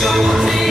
sofrer.